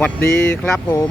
วัสดีครับผม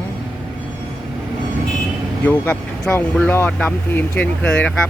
อยู่กับช่องบุญรอดดำทีมเช่นเคยนะครับ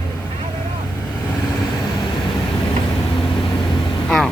อ้าว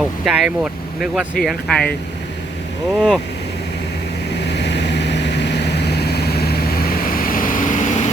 ตกใจหมด นึกว่าเสียงใคร โอ้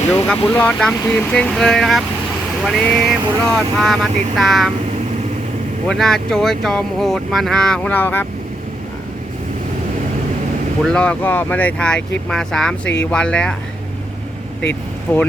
อยู่กับบุญรอดดำทีมเช่นเคยนะครับ วันนี้บุญรอดพามาติดตาม หัวหน้าโจยจอมโหดมันฮาของเราครับ บุญรอก็ไม่ได้ถ่ายคลิปมา3-4วันแล้ว ติดฝน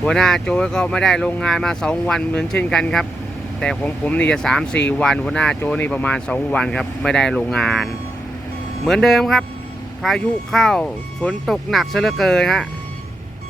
หัวหน้าโจยก็ไม่ได้ลงงานมา2วันเหมือนเช่นกันครับ แต่ของผมนี่จะ3-4วัน หัวหน้าโจยนี่ประมาณ2วันครับ ไม่ได้ลงงาน เหมือนเดิมครับ พายุเข้าฝนตกหนักซะเหลือเกินฮะ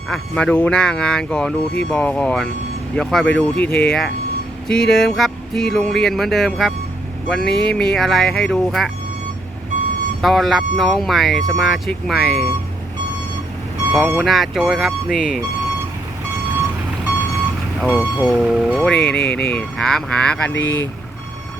อะมาดูหน้างานก่อนดูที่บอก่อน เดี๋ยวค่อยไปดูที่เทฮะที่เดิมครับที่โรงเรียนเหมือนเดิมครับ วันนี้มีอะไรให้ดูครับ ต้อนรับน้องใหม่สมาชิกใหม่ ของหัวหน้าโจยครับนี่ โอ้โห นี่นี่นี่ถามหากันดี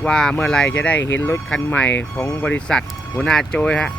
ว่าเมื่อไรจะได้เห็นรถคันใหม่ของบริษัทหัวหน้าโจยฮะ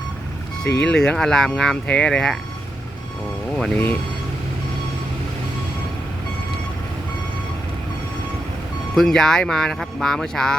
สีเหลืองอลามงามแท้เลยฮะ โอ้วันนี้เพิ่งย้ายมานะครับ มาเมื่อเช้า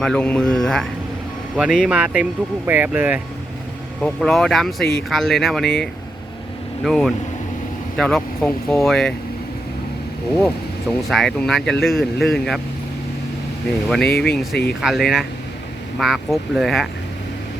มาลงมือฮะ วันนี้มาเต็มทุกรูปแบบเลยหกล้อดำสี่คันเลยนะวันนี้ นู่น เจ้าล็อกคงโฟยโอ้สงสัยตรงนั้นจะลื่นลื่นครับ นี่วันนี้วิ่งสี่คันเลยนะ มาครบเลยฮะ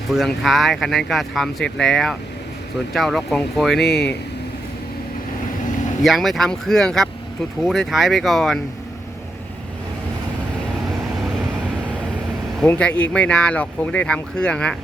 เฟืองท้ายคันนั้นก็ทำเสร็จแล้ว ส่วนเจ้าล็อกคงโฟยนี่ ยังไม่ทำเครื่องครับ ทูๆท้ายๆไปก่อน คงจะอีกไม่นานหรอกคงได้ทำเครื่องฮะ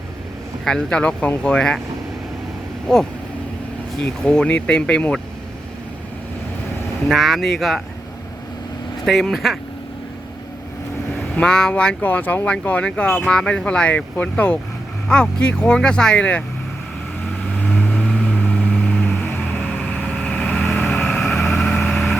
คันเจ้ารถคงโคยฮะ โอ้ขี่โคนี่เต็มไปหมด น้ำนี่ก็ เต็มนะ มาวันก่อนสองวันก่อนนั้นก็มาไม่เท่าไหร่ฝนตกอ้าวขี่โคลนก็ใส่เลย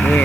นี่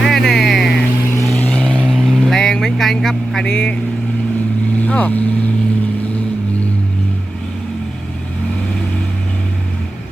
แน่แน่ๆแรงเหมือนันนี้อ้อ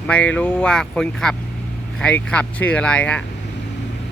ไม่รู้ว่าคนขับ ใครขับชื่ออะไรฮะ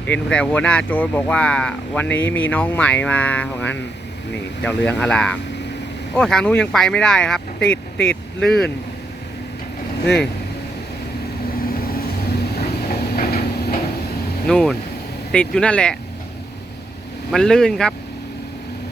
เห็นแต่หัวหน้าโจยบอกว่า วันนี้มีน้องใหม่มาเพราะงั้น นี่เจ้าเรืองอลาม โอ้ทางนู้นยังไปไม่ได้ครับ ติดติดลื่น นี่ นู่น ติดอยู่นั่นแหละ มันลื่นครับ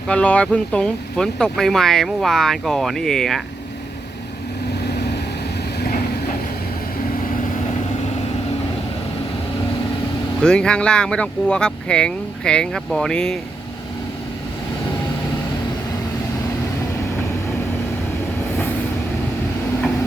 ก็ลอยพึ่งตรงฝนตกใหม่ๆเมื่อวานก่อนนี่เองฮะพื้นข้างล่างไม่ต้องกลัวครับ แข็งแข็งครับบ่อนี้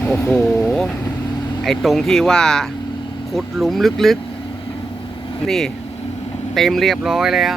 โอ้โห ไอตรงที่ว่าขุดหลุมลึกๆ นี่ เต็มเรียบร้อยแล้ว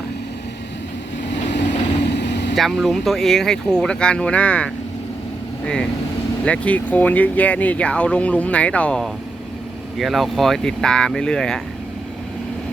จำหลุมตัวเองให้ถูกละกันหัวหน้านี่และขี้โคลนเยอะแยะนี่จะเอาลงหลุมไหนต่อ เดี๋ยวเราคอยติดตามเรื่อยๆฮะ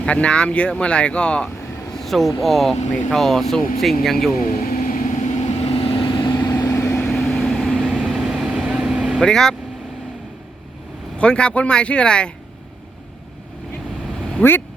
ถ้าน้ำเยอะเมื่อไหร่ก็สูบออกนี่ท่อสูบสิ่งยังอยู่สวัสดีครับ คนขับคนใหม่ชื่ออะไร วิทย์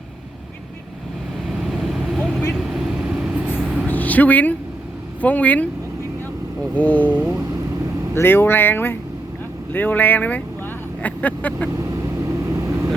วงวินชื่อวิน ฟงวินวงวินครับโอ้โห เร็วแรงไหมนะเร็วแรงเลยไหมดูว่า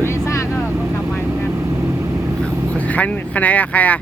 เมซ่าก็เขาทำใหม่เหมือนกันคันคันไหนอะใครอะ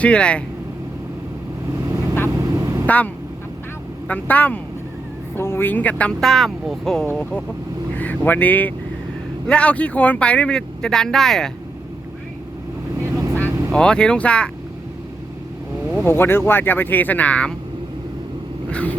ชื่ออะไร ตับตั้มตับเต้าตั้มตั้มฟงวินกับตั้มตั้มโอ้โห วันนี้ แล้วเอาขี้โคลนไปนี่มันจะจะดันได้เหรอนี่ลงสารอ๋อ เทลงสระโอ้ ผมก็นึกว่าจะไปเทสนาม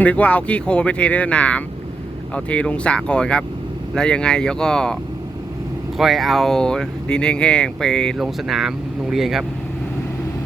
นึกว่าเอาขี้โคลนไปเทในสนาม เอาเทลงสระก่อนครับ แล้วยังไงเดี๋ยวก็ค่อยเอาดินแห้งๆไปลงสนามโรงเรียนครับ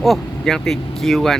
โอ้ยังติดคิวกัน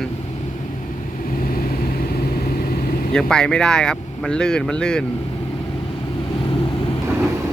ยังไปไม่ได้ครับ มันลื่นมันลื่น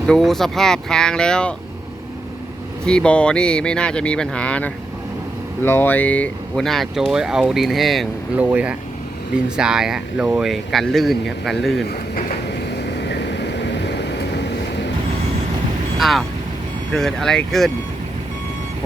ดูสภาพทางแล้ว ที่บอนี่ไม่น่าจะมีปัญหานะ ลอยหัวหน้าโจยเอาดินแห้งโรยฮะดินทรายฮะโรยกันลื่นครับกันลื่นอ้าวเกิดอะไรขึ้น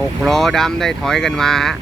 หกล้อดำได้ถอยกันมาฮะ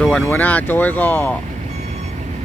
ส่วนหัวหน้าโจ้ยก็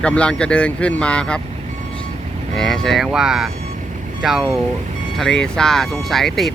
กำลังจะเดินขึ้นมาครับแหมแสดงว่าเจ้าทะเลซ่าสงสัยติด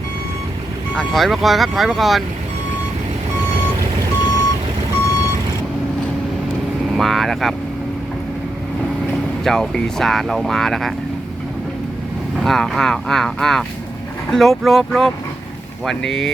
อะถอยมาก่อนครับ ถอยมาก่อน ล้วครับ เจ้าปีศาจเรามาแล้วครับอ้าวอ้าวอ้าวอ้าวลบลบลบวันนี้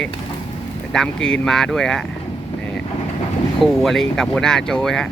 ดำกรีนมาด้วยฮะคู่อะไรกับหัวหน้าโจยฮะ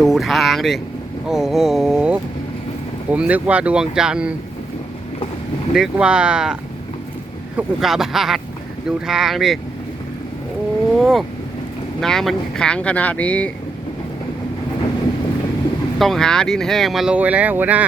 ดูทางดิ โอ้โห ผมนึกว่าดวงจันทร์ นึกว่าอุกกาบาตดูทางดิ โอ้ น้ำมันขังขนาดนี้ ต้องหาดินแห้งมาโรยแล้วหัวหน้า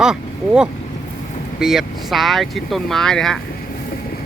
อ๋อโอ้เบียดซ้ายชิ้นต้นไม้เลยฮะ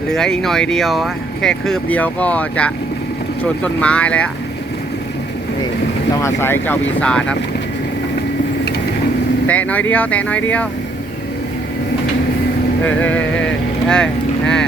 เหลืออีกหน่อยเดียว แค่คืบเดียวก็จะชนต้นไม้แล้วนี่ต้องอาศัยเจ้าวีซาครับ แตะหน่อยเดียว แตะหน่อยเดียว เอออเออเออ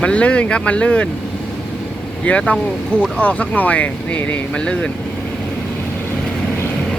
มัน ลื่นครับมันลื่นเดี๋ยวต้องขูดออกสักหน่อย นี่นี่มันลื่น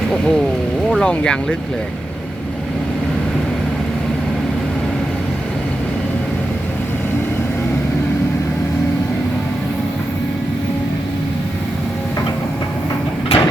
โอ้โหลองอย่างลึกเลย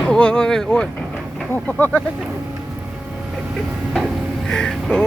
โอ้ยโอ้ยโอ้ยโอ้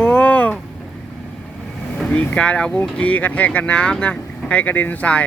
มีการเอาบุงกีกระแทกกับน้ำนะ ให้กระเด็นใส่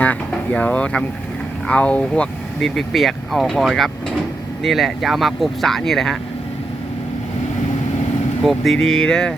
อะ เดี๋ยวทำเอาพวกดินเปียกๆออกก่อนครับ นี่แหละ จะเอามากบสระนี่แหละฮะกบดีๆเด้อ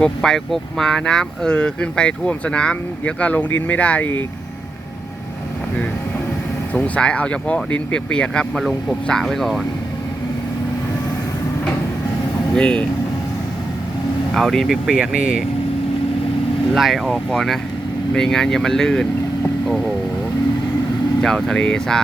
กบไปกบมาน้ำเออขึ้นไปท่วมสนาม เดี๋ยวก็ลงดินไม่ได้อีกอสงสัยเอาเฉพาะดินเปียกๆครับ มาลงกบสระไว้ก่อน นี่ เอาดินเปียกๆนี่ ไล่ออกก่อนนะ ไม่งั้นอย่ามันลื่น โอ้โห เจ้าทะเลซ่า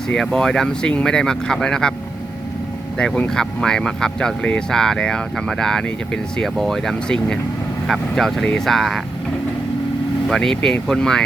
เสียบอยดัมซิงไม่ได้มาขับแล้วนะครับ ได้คนขับใหม่มาขับเจ้าทะเลซ่าแล้ว ธรรมดานี่จะเป็นเสียบอยดัมซิงขับเจ้าทะเลซ่า วันนี้เปลี่ยนคนใหม่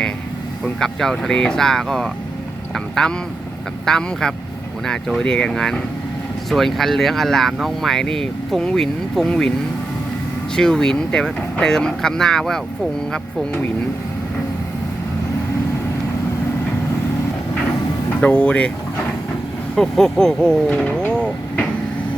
คนขับเจ้าทะเลซ่าก็ต่ำตั้มต่ำตั้มครับหัวหน้าโจยเรียกอย่างนั้น ส่วนคันเหลืองอลามน้องใหม่นี่ฟงหวินฟงหวิน ชื่อวิน แต่เติมคำหน้าว่าฟงครับฟงวิน ดูดิโอ้โห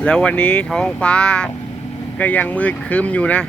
แล้ววันนี้ท้องฟ้าก็ยังมืดครึมอยู่นะ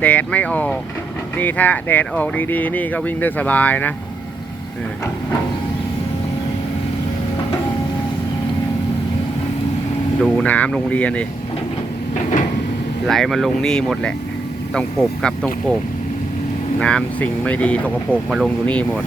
แดดไม่ออก นี่ถ้าแดดออกดีๆ นี่ก็วิ่งได้สบายนะดูน้ำโรงเรียนดิ ไหลมาลงนี่หมดแหละ ต้องกบครับต้องโกบน้ำสิ่งไม่ดีตกปรกมาลงอยู่นี่หมด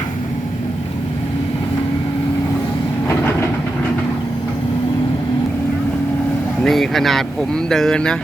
นี่ขนาดผมเดินนะ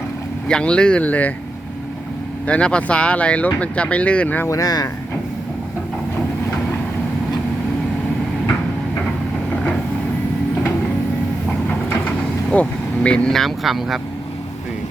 ยังลื่นเลย แต่นับภาษาอะไรรถมันจะไม่ลื่นฮะหัวหน้าโอ้เหม็นน้ำคำครับอืม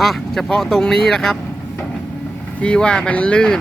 อะเฉพาะตรงนี้นะครับ ที่ว่ามันลื่น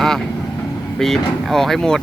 อะบีบออกให้หมด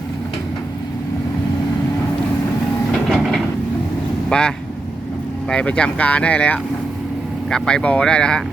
ไปไปประจำการได้แล้ว กลับไปบอได้แล้วฮะ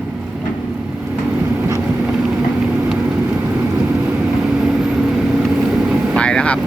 ไปแล้วครับ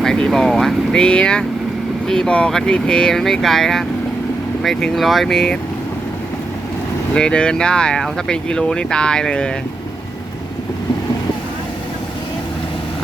ไปที่บอฮะดีนะที่บอกับที่เทมันไม่ไกลฮะ ไม่ถึงร้อยเมตร เลยเดินได้ เอาถ้าเป็นกิโลนี่ตายเลย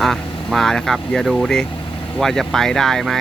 อะ มาแล้วครับ อย่าดูดิ ว่าจะไปได้ไหม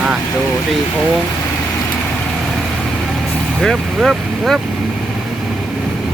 อะ ดูสี่โค้งเฮึบเฮึบเฮึบ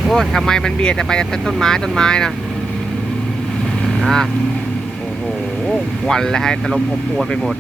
โอ้ยทำไมมันเบียดแต่ไปต้นไม้ต้นไม้นะอะ ควันแล้วให้ตลบอบอวนไปหมด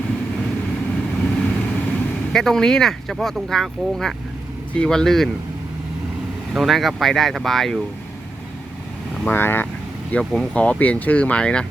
แค่ตรงนี้นะเฉพาะตรงทางโค้งฮะที่ว่าลื่น ตรงนั้นก็ไปได้สบายอยู่ มาฮะเดี๋ยวผมขอเปลี่ยนชื่อใหม่นะ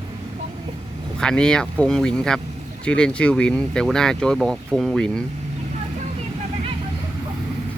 คันนี้ฟงวินครับ ชื่อเล่นชื่อวิน แต่หัวหน้าโจยบอกฟงวิน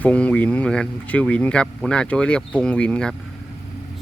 ฟงวินเหมือนกันชื่อวินครับหัวหน้าโจยเรียกฟงวินครับ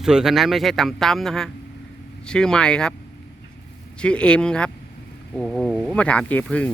ส่วนคันนั้นไม่ใช่ต่ำต้ำนะฮะชื่อใหม่ครับ ชื่อเอ็มครับ โอ้โห มาถามเจพึ่ง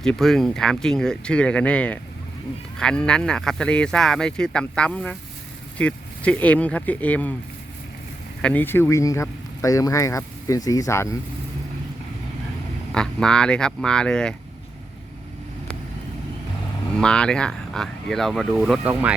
เจพึ่งถามจริงเหอะชื่ออะไรกันแน่ คันนั้นน่ะคับทะเลซ่าไม่ชื่อตำต้ำนะ ชื่อชื่อเอ็มครับชื่อเอ็ม คันนี้ชื่อวินครับ เติมให้ครับ เป็นสีสัน อะ มาเลยครับ มาเลย มาเลยฮะ อะ เดี๋ยวเรามาดูรถน้องใหม่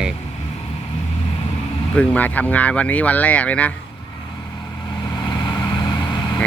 เพิ่งมาทำงานวันนี้วันแรกเลยนะ แหม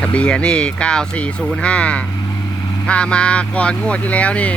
ทะเบียนนี่ 9405 ถ้ามาก่อนงวดที่แล้วนี่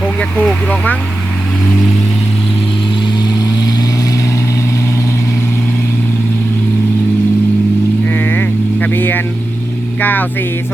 คงจะถูกอยู่หรอกมั้งแหมทะเบียน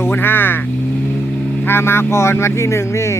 9405 ถ้ามาก่อนวันที่หนึ่งนี่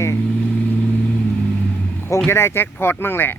คงจะได้แจ็คพอตมั่งแหละ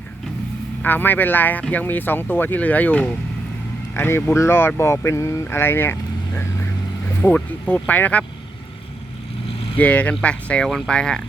อ่าไม่เป็นไรครับ ยังมีสองตัวที่เหลืออยู่ อันนี้บุญรอดบอกเป็นอะไรเนี่ย พูดพูดไปนะครับ เยกันไปเซลกันไปฮะ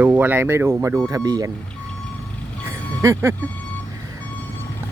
ดูอะไรไม่ดูมาดูทะเบียน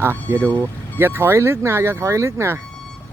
อะอย่าดู อย่าถอยลึกนะอย่าถอยลึกนะ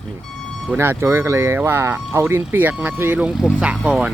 นี่หัวหน้าโจยก็เลยว่าเอาดินเปียกมาเทลงกลบสะก่อน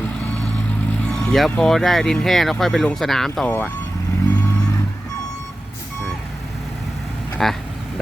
เดี๋ยวพอได้ดินแห้งแล้วค่อยไปลงสนามต่ออะ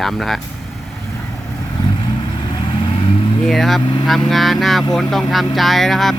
ดำนะฮะ นี่นะครับทำงานหน้าฝนต้องทำใจนะครับ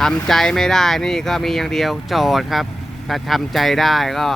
ทำใจไม่ได้นี่ก็มีอย่างเดียวจอดครับ ถ้าทำใจได้ก็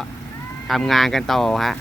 ทำงานกันต่อฮะ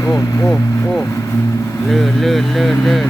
โอ้โอ้โอ้ลื่นลื่นลื่นลื่น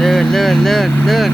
ลื่นลื่นลื่นลื่น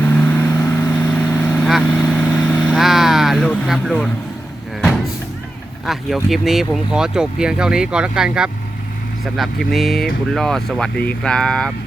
อะอ่าหลุดครับหลุด อะเดี๋ยวคลิปนี้ผมขอจบเพียงเท่านี้ก่อนละกันครับสำหรับคลิปนี้บุญรอดสวัสดีครับ